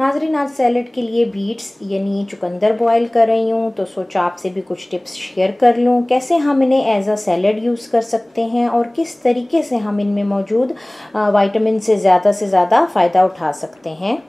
नाजरीन, आज सैलड के लिए बीट्स, यानी चुकंदर बॉयल कर रही हूँ तो सोचा आपसे भी कुछ टिप्स शेयर कर लूँ, कैसे हम इन्हें एज अ सैलड यूज़ कर सकते हैं और किस तरीके से हम इनमें मौजूद वाइटमिन से ज़्यादा से ज़्यादा फ़ायदा उठा सकते हैं।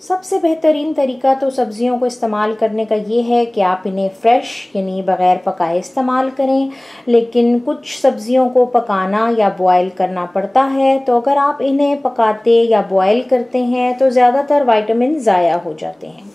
सबसे बेहतरीन तरीका तो सब्ज़ियों को इस्तेमाल करने का ये है कि आप इन्हें फ़्रेश यानी बग़ैर पकाए इस्तेमाल करें। लेकिन कुछ सब्ज़ियों को पकाना या बॉयल करना पड़ता है तो अगर आप इन्हें पकाते या बॉयल करते हैं तो ज़्यादातर वाइटामिन ज़ाया हो जाते हैं।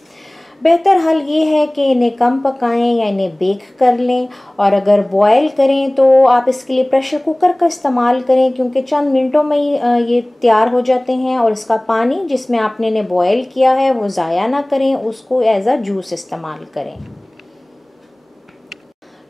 बेहतर हल ये है कि इन्हें कम पकाएँ या इन्हें बेक कर लें। और अगर बॉयल करें तो आप इसके लिए प्रेशर कुकर का इस्तेमाल करें, क्योंकि चंद मिनटों में ही ये तैयार हो जाते हैं और इसका पानी जिसमें आपने इन्हें बॉयल किया है वो ज़ाया ना करें, उसको एज अ जूस इस्तेमाल करें।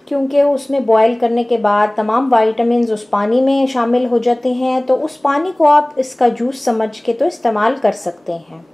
क्योंकि उसमें बॉयल करने के बाद तमाम वाइटामिन उस पानी में शामिल हो जाते हैं तो उस पानी को आप इसका जूस समझ के तो इस्तेमाल कर सकते हैं।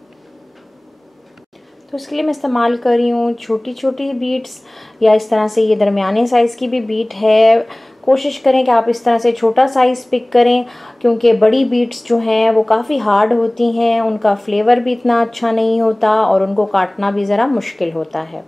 तो इसके लिए मैं इस्तेमाल कर रही हूँ छोटी छोटी बीट्स या इस तरह से ये दरमियाने साइज़ की भी बीट है। कोशिश करें कि आप इस तरह से छोटा साइज़ पिक करें, क्योंकि बड़ी बीट्स जो हैं वो काफ़ी हार्ड होती हैं, उनका फ्लेवर भी इतना अच्छा नहीं होता और उनको काटना भी ज़रा मुश्किल होता है।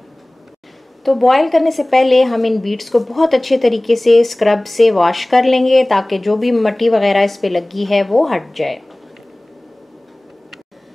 तो बॉयल करने से पहले हम इन बीट्स को बहुत अच्छे तरीके से स्क्रब से वॉश कर लेंगे ताकि जो भी मट्टी वगैरह इस पर लगी है वो हट जाए।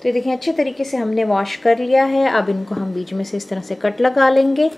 तो ये देखिए, अच्छे तरीके से हमने वॉश कर लिया है। अब इनको हम बीच में से इस तरह से कट लगा लेंगे।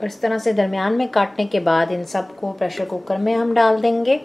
और इस तरह से दरमियान में काटने के बाद इन सबको प्रेशर कुकर में हम डाल देंगे।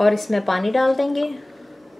और इसमें पानी डाल देंगे।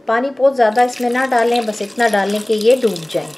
पानी बहुत ज़्यादा इसमें ना डालें, बस इतना डालें कि ये डूब जाए।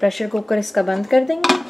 प्रेशर कुकर इसका बंद कर देंगे।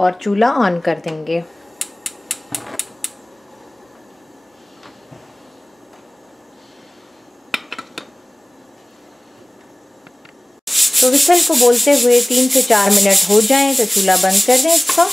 और चूल्हा ऑन कर देंगे। तो विसल को बोलते हुए तीन से चार मिनट हो जाएँ तो चूल्हा बंद कर दें इसका।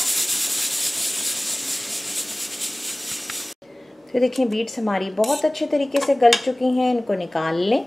तो देखिए बीट्स हमारी बहुत अच्छे तरीके से गल चुकी हैं, इनको निकाल लें।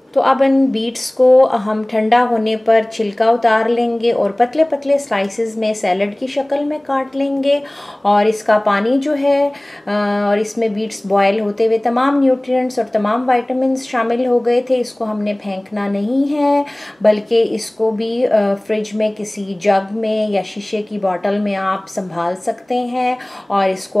तो अब इन बीट्स को हम ठंडा होने पर छिलका उतार लेंगे और पतले पतले स्लाइसेस में सैलड की शक्ल में काट लेंगे और इसका पानी जो है और इसमें बीट्स बॉयल होते हुए तमाम न्यूट्रिएंट्स और तमाम वाइटामिन शामिल हो गए थे। इसको हमने फेंकना नहीं है, बल्कि इसको भी फ्रिज में किसी जग में या शीशे की बॉटल में आप संभाल सकते हैं और इसको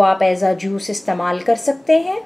आप एज आ जूस इस्तेमाल कर सकते हैं।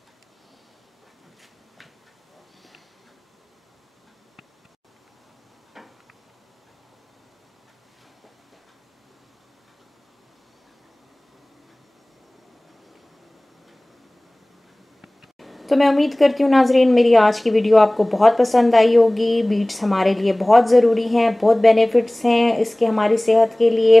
तो मैं उम्मीद करती हूँ नाजरीन, मेरी आज की वीडियो आपको बहुत पसंद आई होगी। बीट्स हमारे लिए बहुत ज़रूरी हैं, बहुत बेनिफिट्स हैं इसके हमारी सेहत के लिए।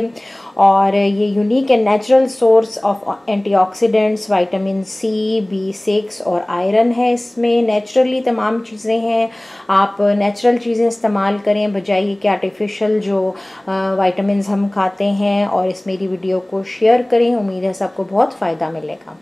और ये unique and natural source of antioxidants vitamin C B six और आयरन है इसमें। नेचुरली तमाम चीज़ें हैं। आप नेचुरल चीज़ें इस्तेमाल करें बजाय कि आर्टिफिशियल जो वाइटामिन हम खाते हैं और इस मेरी वीडियो को शेयर करें। उम्मीद है सबको बहुत फ़ायदा मिलेगा।